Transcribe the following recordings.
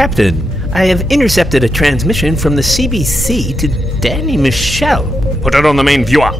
Captain, I have intercepted a transmission from the CBC to Danny Michel. Put it on the main viewer.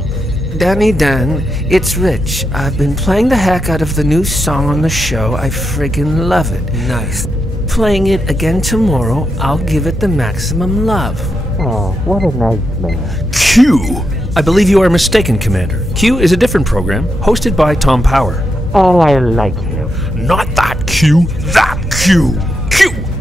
Danny Dan, it's Rich. I've been playing the heck out of the new song on the show. I friggin' love it. Nice. Playing it again tomorrow, I'll give it the maximum love. Oh, what a nice man. Q! I believe you are mistaken, Commander. Q is a different program, hosted by Tom Power. Oh, I like him. Not that Q, that Q.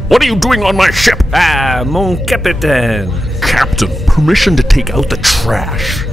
Q, what are you doing on my ship? Ah, mon capitaine! Captain, permission to take out the trash.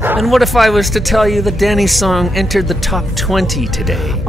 And what if I was to tell you that Danny's song entered the top 20 today?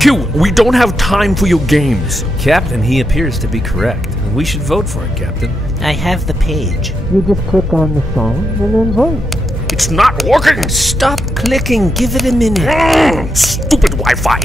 Q, we don't have time for your games. Captain, he appears to be correct. We should vote for it, Captain. I have the page. You just click on the song and then vote. It's not working. Stop clicking, give it a minute. Mm, stupid Wi Fi.